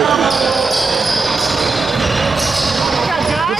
Good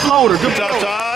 loader. Good job, Tom.